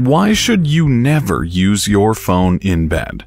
Why should you never use your phone in bed?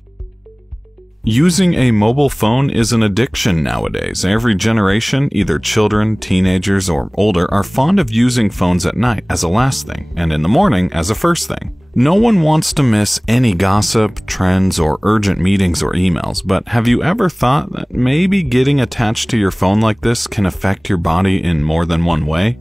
Using a mobile phone is an addiction nowadays. Every generation, either children, teenagers, or older, are fond of using phones at night as a last thing, and in the morning as a first thing. No one wants to miss any gossip, trends, or urgent meetings or emails, but have you ever thought that maybe getting attached to your phone like this can affect your body in more than one way?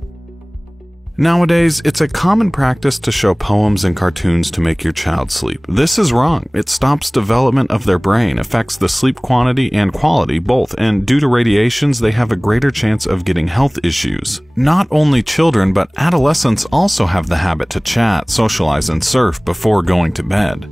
Nowadays, it's a common practice to show poems and cartoons to make your child sleep. This is wrong. It stops development of their brain, affects the sleep quantity and quality both, and due to radiations, they have a greater chance of getting health issues. Not only children, but adolescents also have the habit to chat, socialize, and surf before going to bed.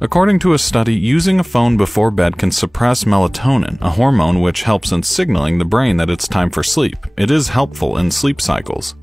According to a study, using a phone before bed can suppress melatonin, a hormone which helps in signaling the brain that it's time for sleep. It is helpful in sleep cycles.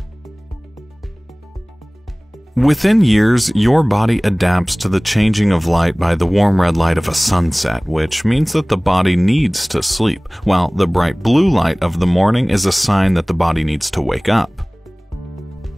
Within years, your body adapts to the changing of light by the warm red light of a sunset, which means that the body needs to sleep, while the bright blue light of the morning is a sign that the body needs to wake up.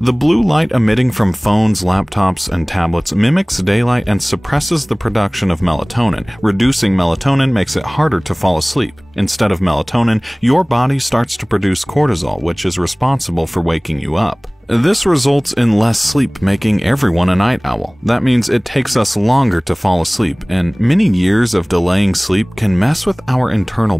The blue light emitting from phones, laptops, and tablets mimics daylight and suppresses the production of melatonin. Reducing melatonin makes it harder to fall asleep. Instead of melatonin, your body starts to produce cortisol, which is responsible for waking you up. This results in less sleep, making everyone a night owl. That means it takes us longer to fall asleep, and many years of delaying sleep can mess with our internal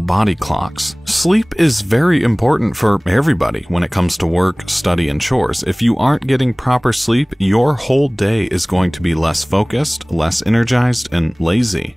body clocks. Sleep is very important for everybody when it comes to work, study, and chores. If you aren't getting proper sleep, your whole day is going to be less focused, less energized, and lazy.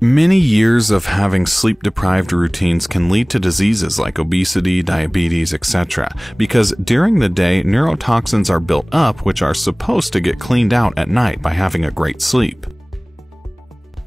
Many years of having sleep deprived routines can lead to diseases like obesity, diabetes, etc. because during the day, neurotoxins are built up which are supposed to get cleaned out at night by having a great sleep.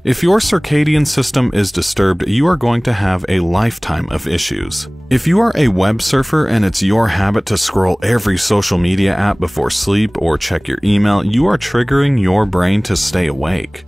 If your circadian system is disturbed, you are going to have a lifetime of issues. If you are a web surfer and it's your habit to scroll every social media app before sleep or check your email, you are triggering your brain to stay awake.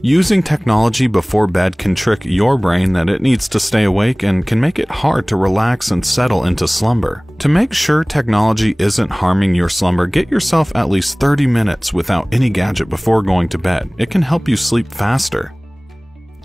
Using technology before bed can trick your brain that it needs to stay awake and can make it hard to relax and settle into slumber. To make sure technology isn't harming your slumber, get yourself at least 30 minutes without any gadget before going to bed. It can help you sleep faster.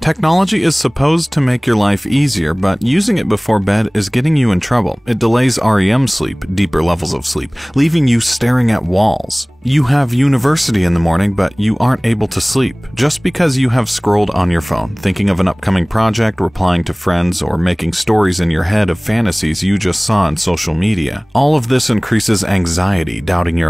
Technology is supposed to make your life easier, but using it before bed is getting you in trouble. It delays REM sleep, deeper levels of sleep, leaving you staring at walls. You have university in the morning, but you aren't able to sleep just because you have scrolled on your phone, thinking of an upcoming project, replying to friends, or making stories in your head of fantasies you just saw on social media. All of this increases anxiety, doubting your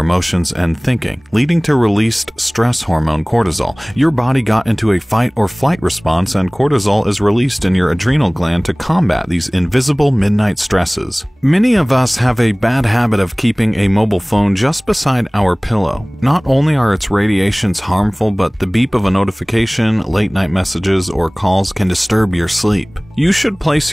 emotions, and thinking, leading to released stress hormone cortisol. Your body got into a fight or flight response, and cortisol is released in your adrenal gland to combat these invisible midnight stresses. Many of us have a bad habit of keeping a mobile phone just beside our pillow not only are its radiations harmful, but the beep of a notification, late night messages, or calls can disturb your sleep. You should place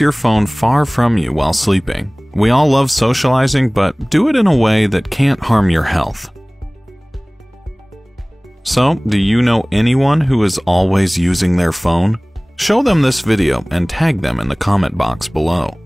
your phone far from you while sleeping. We all love socializing, but do it in a way that can't harm your health. So, do you know anyone who is always using their phone? Show them this video and tag them in the comment box below.